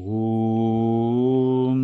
ഓം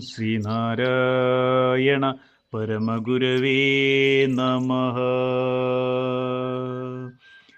ശ്രീനാരായണ പരമഗുരവേ നമ.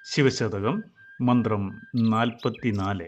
ശിവശതകം മന്ത്രം നാൽപ്പത്തിനാല്.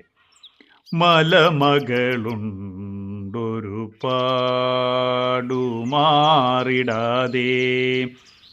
മലമകളുണ്ടൊരു പാടുമാറിടാതെ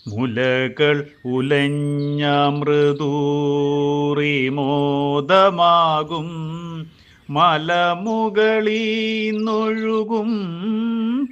മുലകൾ ഉലഞ്ഞമൃദൂറി മോദമാകും. മലമുകളീന്നൊഴുകും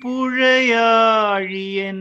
പുഴയാഴിയൻ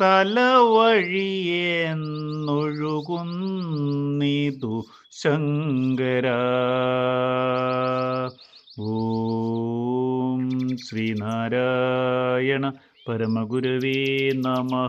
തലവഴിയെന്നൊഴുകുന്നിതു ശങ്കര. ഓം ശ്രീനാരായണ പരമഗുരവേ നമ.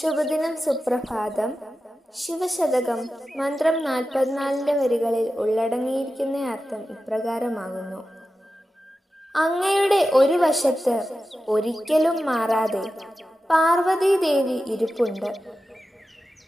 ശുഭദിനം സുപ്രഭാതം. ശിവശതകം മന്ത്രം നാൽപ്പത്തിനാലിന്റെ വരികളിൽ ഉള്ളടങ്ങിയിരിക്കുന്ന അർത്ഥം ഇപ്രകാരമാകുന്നു. അങ്ങയുടെ ഒരു വശത്ത് ഒരിക്കലും മാറാതെ പാർവതീദേവി ഇരിപ്പുണ്ട്.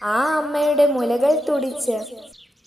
ആ അമ്മയുടെ മുലകൾ തുടിച്ച്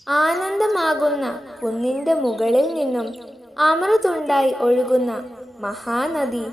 ആനന്ദമാകുന്ന കുന്നിന്റെ മുകളിൽ നിന്നും അമൃതുണ്ടായി ഒഴുകുന്ന മഹാനദി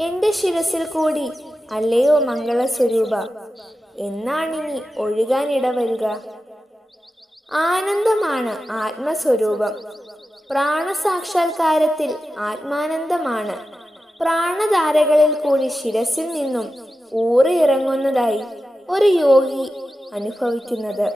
എന്റെ ശിരസിൽ കൂടി അല്ലയോ മംഗളസ്വരൂപ. എന്നാണിനി ഒഴുകാനിടവരിക? ആനന്ദമാണ് ആത്മസ്വരൂപം. പ്രാണസാക്ഷാത്കാരത്തിൽ ആത്മാനന്ദമാണ്. പ്രാണധാരകളിൽ കൂടി ശിരസിൽ നിന്നും ഊറിയിറങ്ങുന്നതായി ഒരു യോഗി അനുഭവിക്കുന്നത്.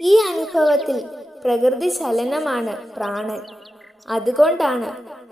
ഈ അനുഭവത്തിൽ പ്രകൃതി ചലനമാണ് പ്രാണൻ. അതുകൊണ്ടാണ്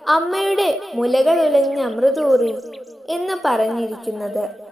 അമ്മയുടെ മുലകളുലഞ്ഞ അമൃതൂറി എന്ന് പറഞ്ഞിരിക്കുന്നത്.